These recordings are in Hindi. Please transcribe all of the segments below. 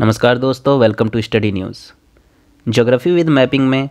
नमस्कार दोस्तों welcome to study news geography with mapping में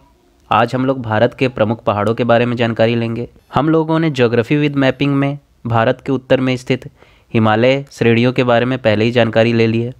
आज हम लोग भारत के प्रमुख पहाड़ों के बारे में जानकारी लेंगे। हम लोगों ने ज्योग्राफी विद मैपिंग में भारत के उत्तर में स्थित हिमालय श्रेणियों के बारे में पहले ही जानकारी ले ली है।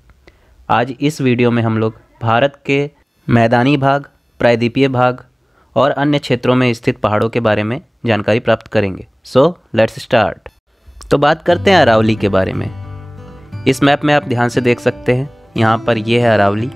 आज इस वीडियो में हम लोग भारत के मैदानी भाग, प्रायद्वीपीय भाग और अन्य क्षेत्रों में स्थित पहाड़ों के बारे में जानकारी प्राप्त करेंगे। सो लेट्स स्टार्ट तो बात करते हैं अरावली के बारे में। इस मैप में आप ध्यान से देख सकते हैं। यहाँ पर यह है अरावली।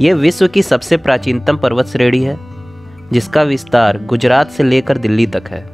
ये विश्व की सबसे प्राचीनतम पर्वत श्रेणी है, जिसका विस्तार गुजरात से लेकर दिल्ली तक है,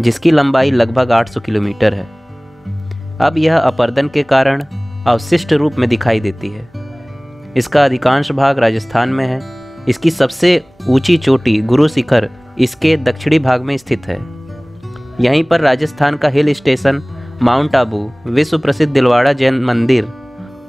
जिसकी लंबाई लगभग 800 किलोमीटर है। अब यह अपर्दन के कारण अवशिष्ट रूप में दिखाई देती है। इसका अधिकांश भाग राजस्थान में है। इसकी सबसे ऊँची चोटी गुरु शिखर इसके दक्षिणी भाग में स्थित है। यहीं पर राजस्थान का हिल स्टेशन माउंट आबू, विश्व प्रसिद्ध दिलवाड़ा जैन मंदिर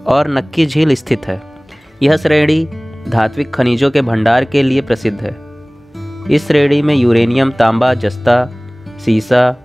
और नक्की झील स्थित है। यह श्रेणी धात्विक खनिजों के भंडार के लिए प्रसिद्ध है। इस श्रेणी में यूरेनियम, तांबा, जस्ता, सीसा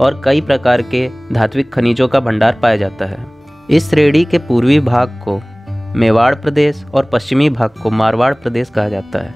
और कई प्रकार के धात्विक खनिजों का भंडार पाया जाता है। इस श्रेणी के पूर्वी भाग को मेवाड़ प्रदेश और पश्चिमी भाग को मारवाड़ प्रदेश कहा जाता है।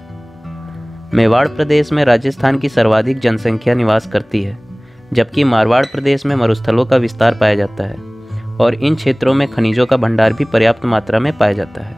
मेवाड़ प्रदेश में राजस्थान की सर्वाधिक जनसंख्या निवास करती है, जबकि मारवाड़ प्रदेश में मरुस्थलों का विस्तार पाया जाता है। और इन क्षेत्रों में खनिजों का भंडार भी पर्याप्त मात्रा में पाया जाता है।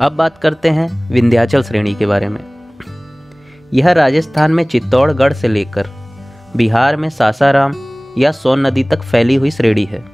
अब बात करते हैं विंध्याचल श्रेणी के बारे में। यह राजस्थान में चित्तौड़गढ़ से लेकर बिहार में सासाराम या सोन नदी तक फैली हुई श्रेणी है,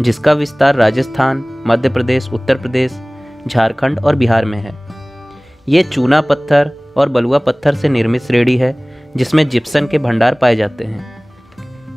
जिसका विस्तार राजस्थान, मध्य प्रदेश, उत्तर प्रदेश, झारखंड और बिहार में है। ये चूना पत्थर और बलुआ पत्थर से निर्मित श्रेणी है, जिसमें जिप्सन के भंडार पाए जाते हैं।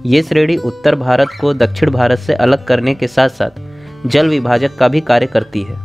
ये श्रेणी उत्तर भारत को दक्षिण भारत से अलग करने के साथ साथ जल विभाजक का भी कार्य करती है।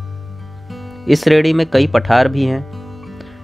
इस श्रेणी में कई पठार भी हैं,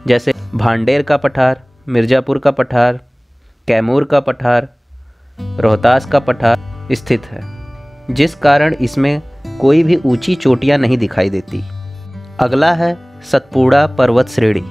जैसे भांडेर का पठार, मिर्ज़ापुर का पठार, कैमूर का पठार, रोहतास का पठार स्थित है, जिस कारण इसमें कोई भी ऊँची चोटियाँ नहीं दिखाई देती। अगला है सतपुड़ा पर्वत श्रेणी।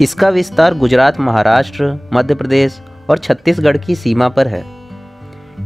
इसका विस्तार गुजरात, महाराष्ट्र, मध्य प्रदेश और छत्तीसगढ़ की सीमा पर है।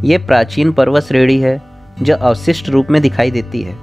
ये प्राचीन पर्वत श्रेणी है, जो अवशिष्ट रूप में दिखाई देती है।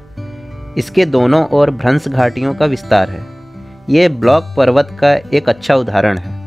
इसके दोनों ओर भ्रंश घाटियों का विस्तार है। ये ब्लॉक पर्वत का एक अच्छा उदाहरण है।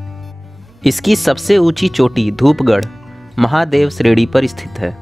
इसकी सबसे ऊँची चोटी धूपगढ़, महादेव श्रेणी पर स्थित है।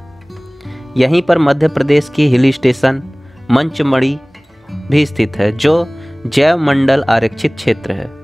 यहीं पर मध्य प्रदेश की हिल स्टेशन मंचमढ़ी भी स्थित है, जो जैव मंडल आरक्षित क्षेत्र है।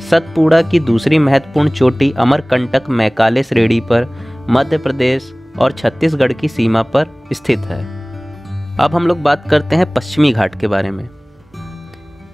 सतपुड़ा की दूसरी महत्वपूर्ण चोटी अमरकंटक मैकाले श्रेणी पर मध्य प्रदेश और छत्तीसगढ़ की सीमा पर स्थित है। अब हम लोग बात करते हैं पश्चिमी घाट के बारे में।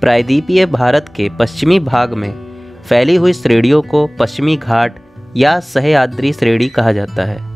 प्रायद्वीपीय भारत के पश्चिमी भाग में फैली हुई श्रेणियों को पश्चिमी घाट या सहयाद्री श्रेणी कहा जाता है।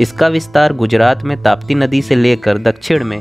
इसका विस्तार गुजरात में ताप्ती नदी से लेकर दक्षिण में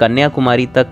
कन्याकुमारी तक,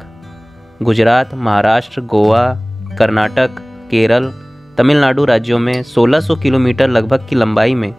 गुजरात, महाराष्ट्र, गोवा, कर्नाटक, केरल तमिलनाडु राज्यों में 1600 किलोमीटर लगभग की लंबाई में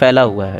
फैला हुआ है,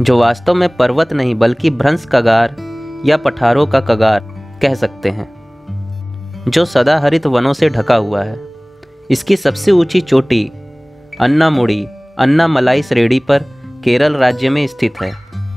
जो वास्तव में पर्वत नहीं बल्कि भ्रंश कगार या पठारों का कगार कह सकते हैं, जो सदा हरित वनों से ढका हुआ है। इसकी सबसे ऊँची चोटी अन्नामुड़ी, अन्नामलाई श्रेणी पर केरल राज्य में स्थित है।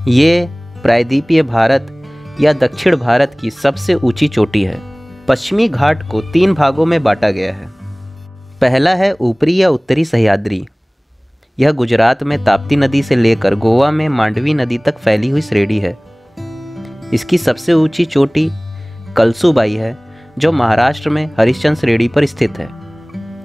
ये प्रायद्वीपीय भारत या दक्षिण भारत की सबसे ऊँची चोटी है। पश्चिमी घाट को तीन भागों में बांटा गया है। पहला है ऊपरी या उत्तरी सह्याद्री। यह गुजरात में ताप्ती नदी से लेकर गोवा में मांडवी नदी तक फैली हुई श्रेणी है। इसकी सबसे ऊँची चोटी कलसुबाई है, जो महाराष्ट्र में हरिश्चंद श्रेणी पर स्थित है।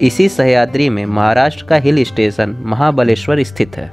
इसी सह्याद्री में महाराष्ट्र का हिल स्टेशन महाबलेश्वर स्थित है।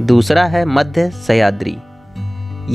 दूसरा है मध्य सह्याद्री।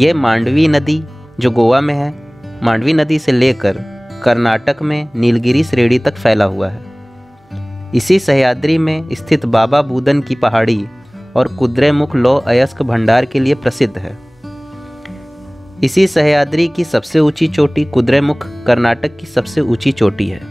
ये मांडवी नदी, जो गोवा में है, मांडवी नदी से लेकर कर्नाटक में नीलगिरी श्रेणी तक फैला हुआ है। इसी सह्याद्री में स्थित बाबा बूदन की पहाड़ी और कुद्रेमुख लो अयस्क भंडार के लिए प्रसिद्ध है। इसी सह्याद्री की सबसे ऊँची चोटी कुद्रेमुख, कर्नाटक की सबसे ऊँची चोटी है।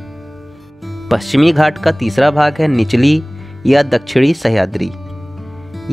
पश्चिमी घाट का तीसरा भाग है निचली या दक्षिणी सह्याद्री।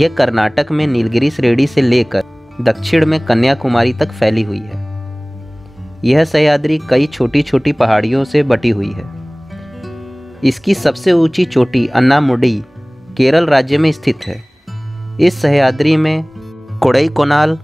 यह कर्नाटक में नीलगिरी श्रेणी से लेकर दक्षिण में कन्याकुमारी तक फैली हुई है। यह सह्याद्री कई छोटी छोटी पहाड़ियों से बटी हुई है। इसकी सबसे ऊँची चोटी अन्नामुडी, केरल राज्य में स्थित है। इस सह्याद्री में कोड़ई कोनाल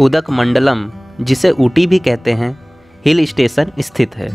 उदक मंडलम जिसे ऊटी भी कहते हैं, हिल स्टेशन स्थित है।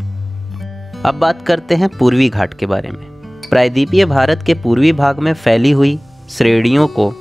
अब बात करते हैं पूर्वी घाट के बारे में। प्रायद्वीपीय भारत के पूर्वी भाग में फैली हुई श्रेणियों को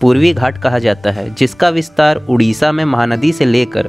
पूर्वी घाट कहा जाता है, जिसका विस्तार उड़ीसा में महानदी से लेकर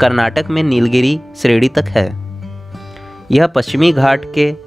कर्नाटक में नीलगिरी श्रेणी तक है। यह पश्चिमी घाट के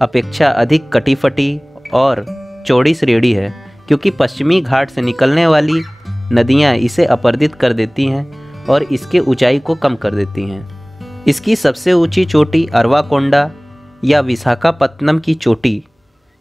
अपेक्षा अधिक कटीफटी और चौड़ी श्रेणी है, क्योंकि पश्चिमी घाट से निकलने वाली नदियाँ इसे अपर्दित कर देती हैं और इसके ऊंचाई को कम कर देती हैं। इसकी सबसे ऊँची चोटी अरवाकोंडा या विशाखापत्तनम की चोटी,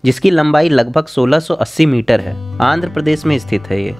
जिसकी लंबाई लगभग 1680 मीटर है, आंध्र प्रदेश में स्थित है ये।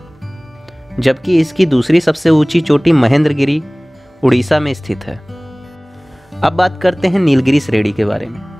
जबकि इसकी दूसरी सबसे ऊँची चोटी महेंद्रगिरी, उड़ीसा में स्थित है। अब बात करते हैं नीलगिरी श्रेणी के बारे में।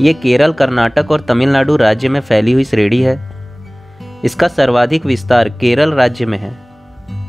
ये केरल, कर्नाटक और तमिलनाडु राज्य में फैली हुई श्रेणी है। इसका सर्वाधिक विस्तार केरल राज्य में है।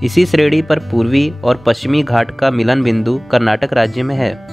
इसी श्रेणी पर पूर्वी और पश्चिमी घाट का मिलन बिंदु कर्नाटक राज्य में है।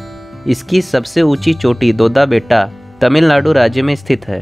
इसकी सबसे ऊँची चोटी दोदा बेटा तमिलनाडु राज्य में स्थित है।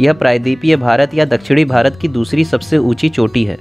यह प्रायद्वीपीय भारत या दक्षिणी भारत की दूसरी सबसे ऊँची चोटी है।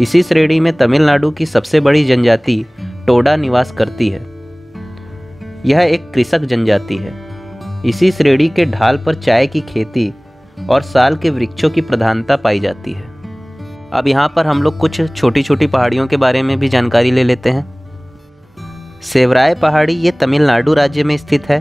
इसी श्रेणी में तमिलनाडु की सबसे बड़ी जनजाति टोडा निवास करती है। यह एक कृषक जनजाति है। इसी श्रेणी के ढाल पर चाय की खेती और साल के वृक्षों की प्रधानता पाई जाती है। अब यहाँ पर हम लोग कुछ छोटी छोटी पहाड़ियों के बारे में भी जानकारी ले लेते हैं। सेवराय पहाड़ी ये तमिलनाडु राज्य में स्थित है,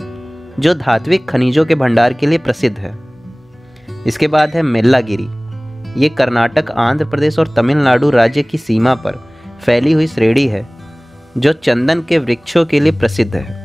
जो धात्विक खनिजों के भंडार के लिए प्रसिद्ध है। इसके बाद है मेल्लागिरी। ये कर्नाटक, आंध्र प्रदेश और तमिलनाडु राज्य की सीमा पर फैली हुई श्रेणी है, जो चंदन के वृक्षों के लिए प्रसिद्ध है।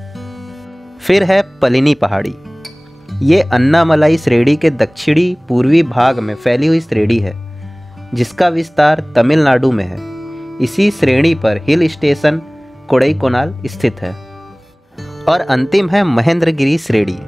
फिर है पलिनी पहाड़ी। ये अन्नामलाई श्रेणी के दक्षिणी पूर्वी भाग में फैली हुई श्रेणी है, जिसका विस्तार तमिलनाडु में है। इसी श्रेणी पर हिल स्टेशन कोडईकोनाल स्थित है। और अंतिम है महेंद्रगिरी श्रेणी।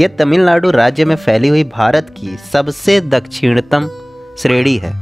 ये तमिलनाडु राज्य में फैली हुई भारत की सबसे दक्षिणतम श्रेणी है।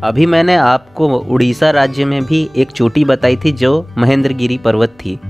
अभी मैंने आपको उड़ीसा राज्य में भी एक चोटी बताई थी, जो महेंद्रगिरी पर्वत थी।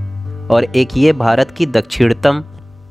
और एक ये भारत की दक्षिणतम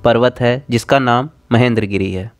पर्वत है, जिसका नाम महेंद्रगिरी है।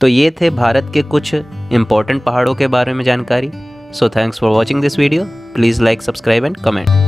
तो ये थे भारत के कुछ इम्पोर्टेंट पहाड़ों के बारे में जानकारी। So thanks for watching this video please like subscribe and comment